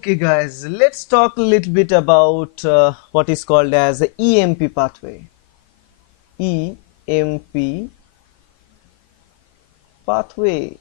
Okay guys, let's talk a little bit about uh, what is called as the EMP pathway. EMP pathway.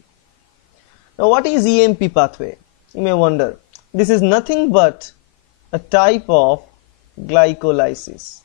Now what is EMP pathway? You may wonder. This is nothing but a type of glycolysis.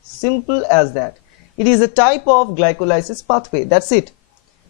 Simple as that. It is a type of glycolysis pathway. That's it.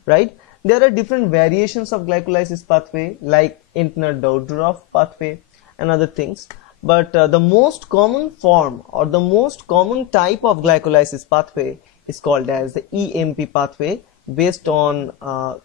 Right? There are different variations of glycolysis pathway like Entner-Doudoroff pathway and other things. But uh, the most common form or the most common type of glycolysis pathway is called as the EMP pathway based on uh,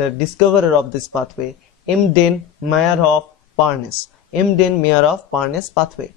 the discoverer of this pathway, Embden Meyerhof Parnas. Embden Meyerhof Parnas pathway.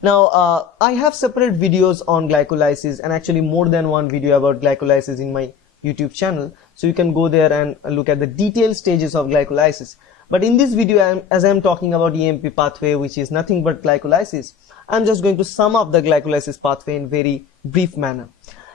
Now, uh, I have separate videos on glycolysis and actually more than one video about glycolysis in my YouTube channel. So you can go there and look at the detailed stages of glycolysis. But in this video, I'm, as I'm talking about EMP pathway, which is nothing but glycolysis, I'm just going to sum up the glycolysis pathway in very brief manner.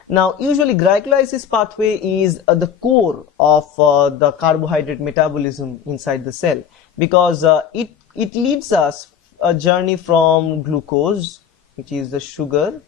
Now, usually glycolysis pathway is uh, the core of uh, the carbohydrate metabolism inside the cell because uh, it, it leads us a journey from glucose, which is the sugar,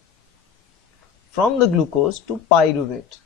from the glucose to pyruvate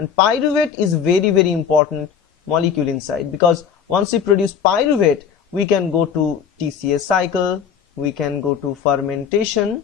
and pyruvate is very very important molecule inside because once we produce pyruvate we can go to TCA cycle we can go to fermentation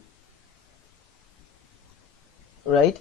right?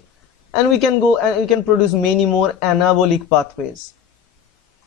And we can go and we can produce many more anabolic pathways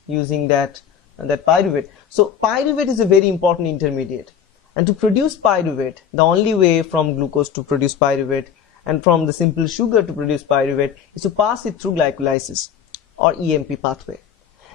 using that that pyruvate. So pyruvate is a very important intermediate. And to produce pyruvate the only way from glucose to produce pyruvate and from the simple sugar to produce pyruvate is to pass it through glycolysis or EMP pathway.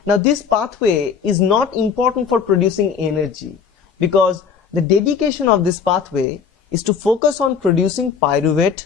Now this pathway is not important for producing energy because the dedication of this pathway is to focus on producing pyruvate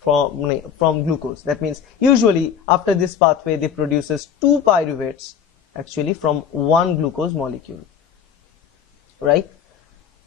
from, from glucose. That means usually after this pathway they produces two pyruvates actually from one glucose molecule. Right?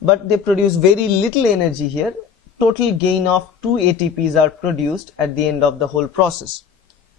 But they produce very little energy here total gain of 2 ATPs are produced at the end of the whole process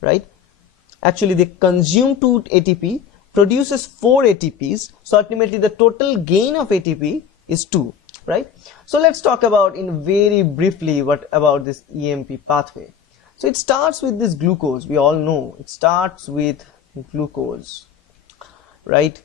right? Actually they consume 2 ATP produces 4 ATPs so ultimately the total gain of ATP is 2 right? So let's talk about in very briefly what about this EMP pathway. So it starts with this glucose we all know. It starts with glucose right?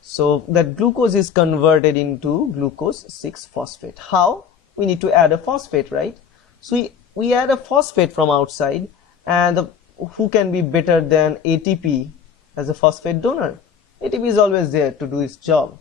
So that glucose is converted into glucose 6 phosphate. How we need to add a phosphate, right? So we, we add a phosphate from outside and the, who can be better than ATP as a phosphate donor? ATP is always there to do its job.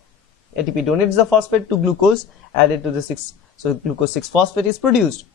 ATP donates the phosphate to glucose added to the 6, so glucose 6 phosphate is produced.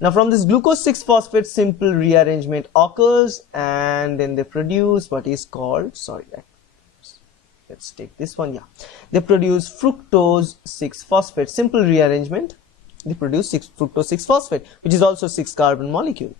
Now from this glucose 6 phosphate simple rearrangement occurs and then they produce what is called, sorry, let's take this one, yeah. They produce fructose 6 phosphate, simple rearrangement they produce 6 fructose 6 phosphate which is also 6 carbon molecule.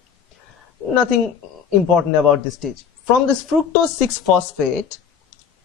Nothing important about this stage. From this fructose 6 phosphate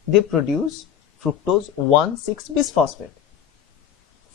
they produce fructose 1 6 bisphosphate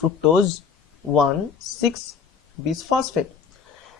fructose 1 6 bisphosphate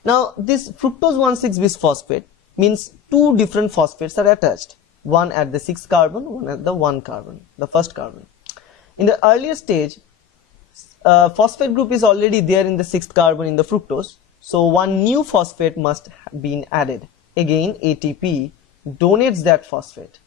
now this fructose 1 6 bisphosphate means two different phosphates are attached. One at the 6 carbon one at the 1 carbon the first carbon. In the earlier stage uh, phosphate group is already there in the sixth carbon in the fructose. So one new phosphate must have been added. Again ATP donates that phosphate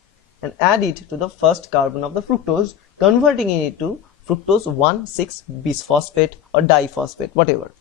and add it to the first carbon of the fructose converting it to fructose 1,6 bisphosphate or diphosphate whatever.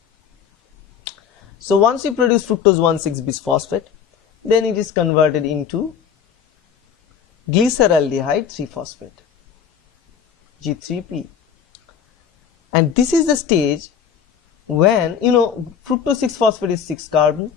So once you produce fructose 1,6 bisphosphate then it is converted into glyceraldehyde 3 phosphate G3P and this is the stage when you know fructose 6 phosphate is 6 carbon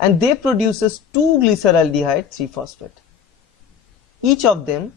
and they produces 2 glyceraldehyde 3 phosphate. Each of them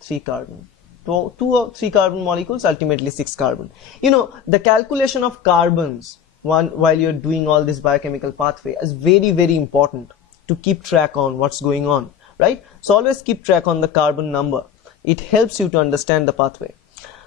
3 carbon. Two, two or 3 carbon molecules ultimately 6 carbon. You know the calculation of carbons one while you're doing all this biochemical pathway is very very important to keep track on what's going on right? So always keep track on the carbon number. It helps you to understand the pathway.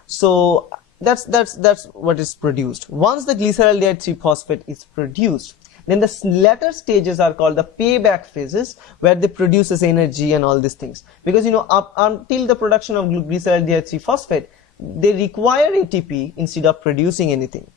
So that's that's that's what is produced once the glyceraldehyde 3 phosphate is produced then the latter stages are called the payback phases where they produces energy and all these things because you know up until the production of glyceraldehyde 3 phosphate they require ATP instead of producing anything.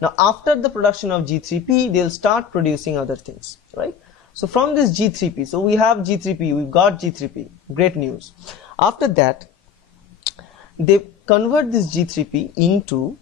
Now after the production of G3P, they'll start producing other things, right? So from this G3P, so we have G3P, we've got G3P, great news. After that, they convert this G3P into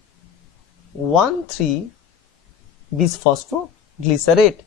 1,3 bisphosphoglycerate,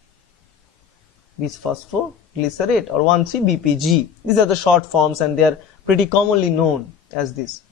bisphosphoglycerate or 1,3-BPG. These are the short forms and they are pretty commonly known as this.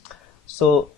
So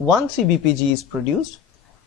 1,3-BPG is produced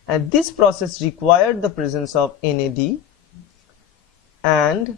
and this process required the presence of NAD and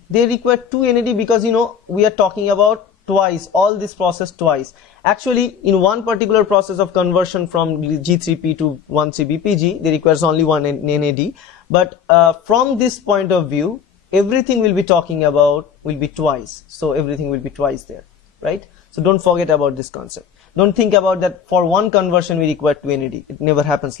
they require two NAD because you know we are talking about twice all this process twice. Actually in one particular process of conversion from G3P to 1,3-BPG there requires only one NAD but uh, from this point of view everything we will be talking about will be twice. So everything will be twice there right? So don't forget about this concept. Don't think about that for one conversion we require 2 NAD it never happens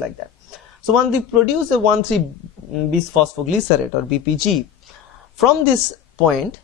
like that. So when they produce a 1,3-bisphosphoglycerate or BPG from this point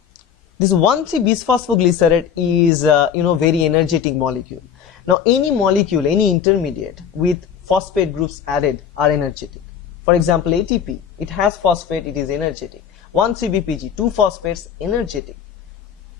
this 1,3-bisphosphoglycerate is uh, you know very energetic molecule. Now any molecule any intermediate with phosphate groups added are energetic. For example ATP it has phosphate it is energetic. 1,3-BPG two phosphates energetic.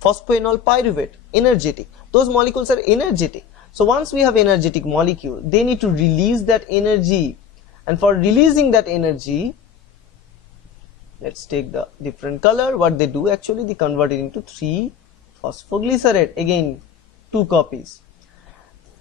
Phosphoenol pyruvate energetic. Those molecules are energetic. So once we have energetic molecule they need to release that energy. And for releasing that energy let's take the different color. What they do actually they convert it into 3 phosphoglycerate again two copies.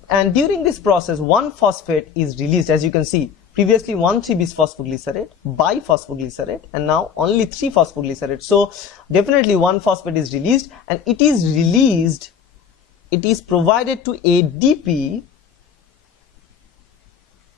And during this process one phosphate is released. As you can see previously 1 3 bisphosphoglycerate biphosphoglycerate and now only 3 phosphoglycerate so definitely one phosphate is released and it is released it is provided to ADP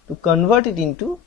to convert it into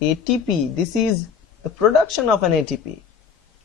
ATP this is the production of an ATP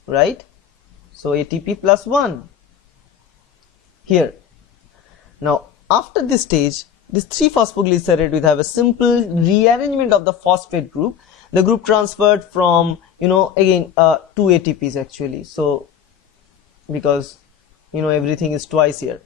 right? So ATP plus 1 here. Now after this stage this 3 phosphoglycerate will have a simple rearrangement of the phosphate group. The group transferred from you know again uh, two ATPs actually. So because you know everything is twice here.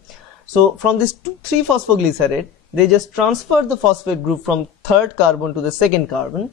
So from this 3 phosphoglycerate they just transfer the phosphate group from third carbon to the second carbon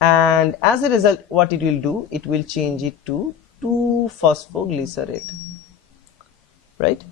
and as a result what it will do it will change it to 2 phosphoglycerate right?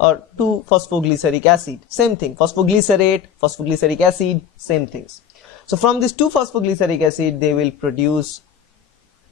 Or 2 phosphoglyceric acid. Same thing. Phosphoglycerate phosphoglyceric acid same things. So from this 2 phosphoglyceric acid they will produce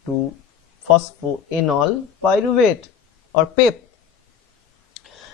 2 phosphoenol pyruvate or PEP.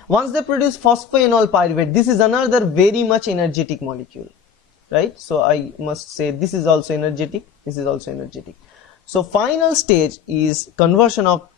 Once they produce phosphoenol pyruvate this is another very much energetic molecule right? So I must say this is also energetic this is also energetic. So final stage is conversion of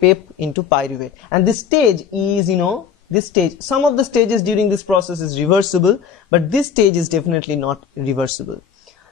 PEP into pyruvate. And this stage is you know this stage some of the stages during this process is reversible but this stage is definitely not reversible.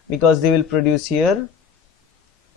Because they will produce here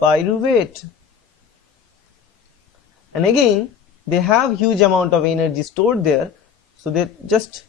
pyruvate. And again they have huge amount of energy stored there. So they just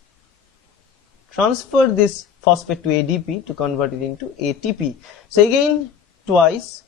transfer this phosphate to ADP to convert it into ATP. So again twice.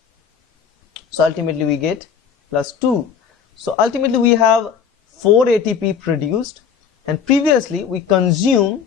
So ultimately we get plus 2. So ultimately we have 4 ATP produced and previously we consume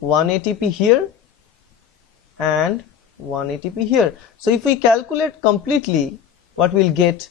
1 ATP here and 1 ATP here. So if we calculate completely what we'll get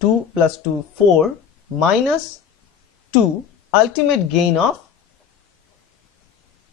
2 plus 2 4 minus 2 ultimate gain of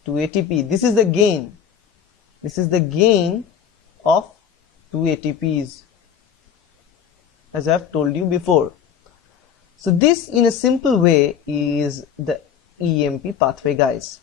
2 ATP. This is the gain. This is the gain of 2 ATPs as I have told you before. So this in a simple way is the EMP pathway guys.